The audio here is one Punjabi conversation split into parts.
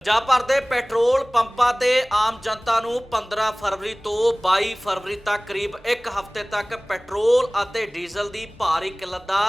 ਪੰਜਾਬ ਭਰ ਦੇ ਪੈਟਰੋਲ ਪੰਪਾਂ ਤੇ ਆਮ ਜਨਤਾ ਨੂੰ 15 ਫਰਵਰੀ ਤੋਂ 22 ਫਰਵਰੀ ਤੱਕ ਕਰੀਬ 1 ਹਫ਼ਤੇ ਤੱਕ ਪੈਟਰੋਲ ਅਤੇ ਡੀਜ਼ਲ ਦੀ ਭਾਰੀ ਕਿੱਲਤ ਦਾ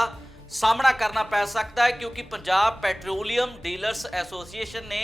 ਸਾਹਮਣਾ ਕਰਨਾ ਪੈ ਸਕਦਾ ਹੈ, ਕਿਉਂਕਿ ਪੰਜਾਬ ਪੈਟਰੋਲੀਅਮ ਡੀਲਰਸ ਐਸੋਸੀਏਸ਼ਨ ਨੇ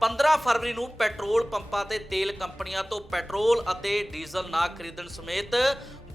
15 ਫਰਵਰੀ ਨੂੰ ਪੈਟਰੋਲ ਪੰਪਾਂ ਤੇ ਤੇਲ ਕੰਪਨੀਆਂ ਤੋਂ ਪੈਟਰੋਲ ਅਤੇ ਡੀਜ਼ਲ ਨਾ ਖਰੀਦਣ ਸਮੇਤ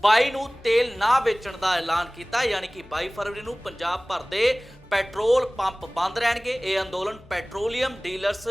22 ਨੂੰ ਤੇਲ ਨਾ ਵੇਚਣ ਦਾ ਐਲਾਨ ਕੀਤਾ, ਯਾਨੀ ਕਿ 22 ਫਰਵਰੀ ਨੂੰ ਪੰਜਾਬ ਭਰ ਦੇ ਪੈਟਰੋਲ ਪੰਪ ਬੰਦ ਰਹਿਣਗੇ। ਇਹ ਅੰਦੋਲਨ ਪੈਟਰੋਲੀਅਮ ਡੀਲਰਸ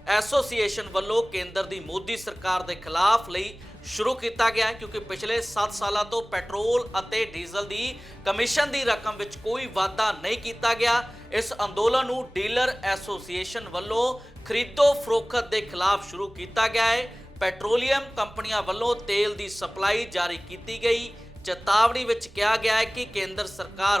ਐਸੋਸੀਏਸ਼ਨ ਵੱਲੋਂ ਕੇਂਦਰ ਦੀ ਮੋਦੀ ਸਰਕਾਰ ਦੇ ਖਿਲਾਫ ਲਈ ਸ਼ੁਰੂ ਕੀਤਾ ਗਿਆ ਕਿਉਂਕਿ ਪਿਛਲੇ 7 ਸਾਲਾਂ ਤੋਂ ਪੈਟਰੋਲ ਅਤੇ ਡੀਜ਼ਲ ਦੀ ਕਮਿਸ਼ਨ ਦੀ ਰਕਮ ਵਿੱਚ ਕੋਈ ਵਾਧਾ ਨਹੀਂ ਕੀਤਾ ਗਿਆ। ਇਸ ਅੰਦੋਲਨ ਨੂੰ ਡੀਲਰ ਐਸੋਸੀਏਸ਼ਨ ਵੱਲੋਂ ਖਰੀਦੋ ਫਰੋਖਤ ਦੇ ਖਿਲਾਫ ਸ਼ੁਰੂ ਕੀਤਾ ਗਿਆ ਹੈ। ਪੈਟਰੋਲੀਅਮ ਕੰਪਨੀਆਂ ਵੱਲੋਂ ਤੇਲ ਦੀ ਸਪਲਾਈ ਜਾਰੀ ਕੀਤੀ ਗਈ। ਚੇਤਾਵਨੀ ਵਿੱਚ ਕਿਹਾ ਗਿਆ ਹੈ ਕਿ ਕੇਂਦਰ ਸਰਕਾਰ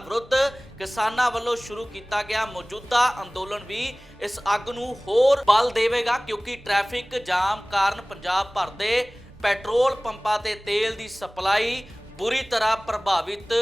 ਵਿਰੁੱਧ ਕਿਸਾਨਾਂ ਵੱਲੋਂ ਸ਼ੁਰੂ ਕੀਤਾ ਗਿਆ ਮੌਜੂਦਾ ਅੰਦੋਲਨ ਵੀ ਇਸ ਅੱਗ ਨੂੰ ਹੋਰ ਬਲ ਦੇਵੇਗਾ ਕਿਉਂਕਿ ਟ੍ਰੈਫਿਕ ਜਾਮ ਕਾਰਨ ਪੰਜਾਬ ਭਰ ਦੇ ਪੈਟਰੋਲ ਪੰਪਾਂ ਤੇ ਤੇਲ ਦੀ ਸਪਲਾਈ ਬੁਰੀ ਤਰ੍ਹਾਂ ਪ੍ਰਭਾਵਿਤ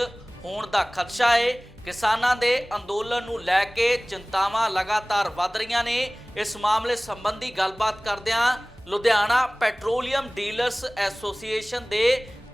ਹੋਣ ਦਾ ਖਦਸ਼ਾ ਹੈ। ਕਿਸਾਨਾਂ ਦੇ ਅੰਦੋਲਨ ਨੂੰ ਲੈ ਕੇ ਚਿੰਤਾਵਾਂ ਲਗਾਤਾਰ ਵੱਧ ਰਹੀਆਂ ਨੇ। ਇਸ ਮਾਮਲੇ ਸੰਬੰਧੀ ਗੱਲਬਾਤ ਕਰਦਿਆਂ ਲੁਧਿਆਣਾ ਪੈਟਰੋਲੀਅਮ ਡੀਲਰਸ ਐਸੋਸੀਏਸ਼ਨ ਦੇ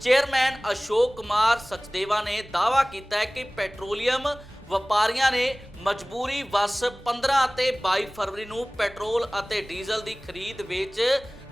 ਚੇਅਰਮੈਨ ਅਸ਼ੋਕ ਕੁਮਾਰ ਸਚਦੇਵਾ ਨੇ ਦਾਅਵਾ ਕੀਤਾ ਹੈ ਕਿ ਪੈਟਰੋਲੀਅਮ ਵਪਾਰੀਆਂ ਨੇ ਮਜਬੂਰੀ ਵਸ 15 ਅਤੇ 22 ਫਰਵਰੀ ਨੂੰ ਪੈਟਰੋਲ ਅਤੇ ਡੀਜ਼ਲ ਦੀ ਖਰੀਦ ਵੇਚ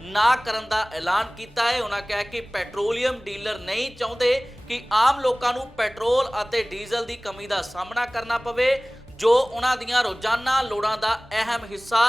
ਨਾ ਕਰਨ ਦਾ ਐਲਾਨ ਕੀਤਾ ਹੈ। ਉਹਨਾਂ ਕਿਹਾ ਕਿ ਪੈਟਰੋਲੀਅਮ ਡੀਲਰ ਨਹੀਂ ਚਾਹੁੰਦੇ ਕਿ ਆਮ ਲੋਕਾਂ ਨੂੰ ਪੈਟਰੋਲ ਅਤੇ ਡੀਜ਼ਲ ਦੀ ਕਮੀ ਦਾ ਸਾਹਮਣਾ ਕਰਨਾ ਪਵੇ, ਜੋ ਉਹਨਾਂ ਦੀਆਂ ਰੋਜ਼ਾਨਾ ਲੋੜਾਂ ਦਾ ਅਹਿਮ ਹਿੱਸਾ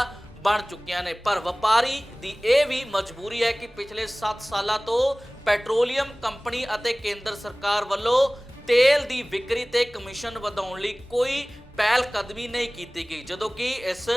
ਬਣ ਚੁੱਕੀਆਂ ਨੇ। ਪਰ ਵਪਾਰੀ ਦੀ ਇਹ ਵੀ ਮਜਬੂਰੀ ਹੈ ਕਿ ਪਿਛਲੇ 7 ਸਾਲਾਂ ਤੋਂ ਪੈਟਰੋਲੀਅਮ ਕੰਪਨੀ ਅਤੇ ਕੇਂਦਰ ਸਰਕਾਰ ਵੱਲੋਂ ਤੇਲ ਦੀ ਵਿਕਰੀ ਤੇ ਕਮਿਸ਼ਨ ਵਧਾਉਣ ਲਈ ਕੋਈ ਪਹਿਲ ਕਦਮੀ ਨਹੀਂ ਕੀਤੀ ਗਈ। ਜਦੋਂ ਕਿ ਇਸ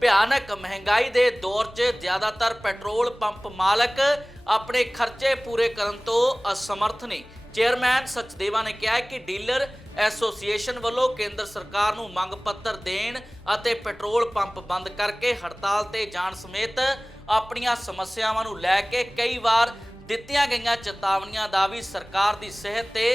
ਭਿਆਨਕ ਮਹਿੰਗਾਈ ਦੇ ਦੌਰ 'ਚ ਜ਼ਿਆਦਾਤਰ ਪੈਟਰੋਲ ਪੰਪ ਮਾਲਕ ਆਪਣੇ ਖਰਚੇ ਪੂਰੇ ਕਰਨ ਤੋਂ ਅਸਮਰਥ ਨੇ। ਚੇਅਰਮੈਨ ਸਚਦੇਵਾ ਨੇ ਕਿਹਾ ਹੈ ਕਿ ਡੀਲਰ ਐਸੋਸੀਏਸ਼ਨ ਵੱਲੋਂ ਕੇਂਦਰ ਸਰਕਾਰ ਨੂੰ ਮੰਗ ਪੱਤਰ ਦੇਣ ਅਤੇ ਪੈਟਰੋਲ ਪੰਪ ਬੰਦ ਕਰਕੇ ਹੜਤਾਲ ਤੇ ਜਾਣ ਸਮੇਤ ਆਪਣੀਆਂ ਸਮੱਸਿਆਵਾਂ ਨੂੰ ਲੈ ਕੇ ਕਈ ਵਾਰ ਦਿੱਤੀਆਂ ਗਈਆਂ ਚੇਤਾਵਨੀਆਂ ਦਾ ਵੀ ਸਰਕਾਰ ਦੀ ਸਿਹਤ ਤੇ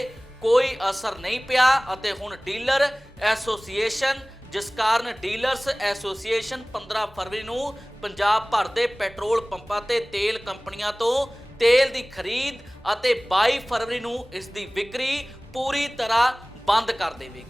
ਕੋਈ ਅਸਰ ਨਹੀਂ ਪਿਆ ਅਤੇ ਹੁਣ ਡੀਲਰ ਐਸੋਸੀਏਸ਼ਨ, ਜਿਸ ਕਾਰਨ ਡੀਲਰਸ ਐਸੋਸੀਏਸ਼ਨ 15 ਫਰਵਰੀ ਨੂੰ ਪੰਜਾਬ ਭਰ ਦੇ ਪੈਟਰੋਲ ਪੰਪਾਂ ਤੇ ਤੇਲ ਕੰਪਨੀਆਂ ਤੋਂ ਤੇਲ ਦੀ ਖਰੀਦ ਅਤੇ 22 ਫਰਵਰੀ ਨੂੰ ਇਸ ਦੀ ਵਿਕਰੀ ਪੂਰੀ ਤਰ੍ਹਾਂ ਬੰਦ ਕਰ ਦੇਵੇਗੀ।